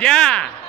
Yeah.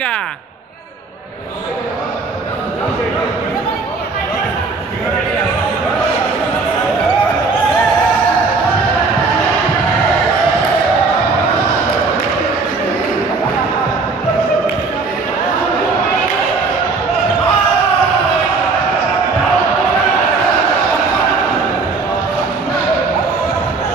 Ipiranga.